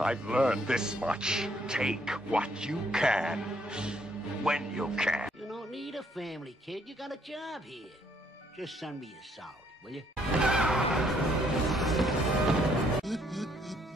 I've learned this much. Take what you can, when you can. You don't need a family, kid. You got a job here. Just send me your salary, will you?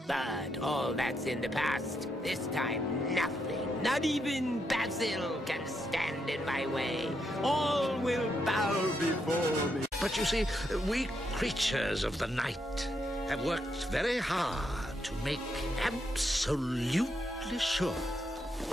But all that's in the past. This time, nothing, not even Basil, can stand in my way. All will bow before me. But you see, we creatures of the night have worked very hard to make absolutely sure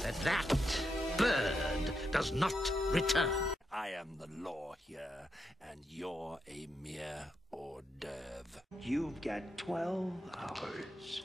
that that bird does not return. I am the law here, and you're a mere hors d'oeuvre. You've got 12 hours.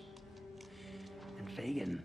And Fagin,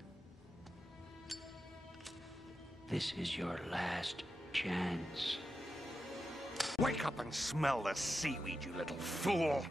this is your last chance. Wake up and smell the seaweed, you little fool.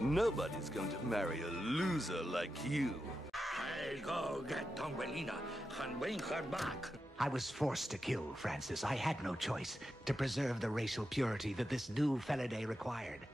Nobody's going to marry a loser like you. I'll go get Thumbelina and bring her back. I was forced to kill Francis. I had no choice to preserve the racial purity that this new Felidae required.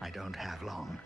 I don't have long,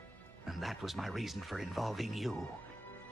and that was my reason for involving you.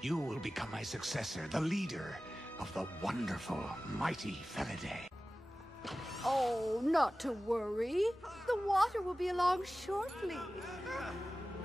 You will become my successor, the leader of the wonderful, mighty Felidae. Oh, not to worry. The water will be along shortly.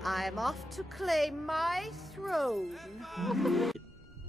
I'm off to claim my throne.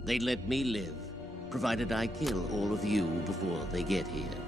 They let me live, provided I kill all of you before they get here.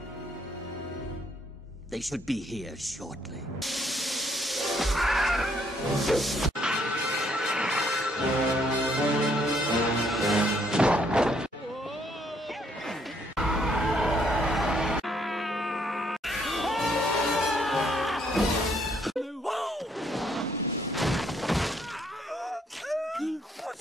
They should be here shortly.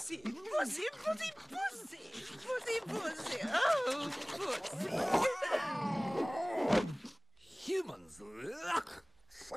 Pussy, pussy, pussy, pussy, pussy, pussy, oh, pussy. Humans, ugh, so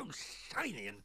shiny and.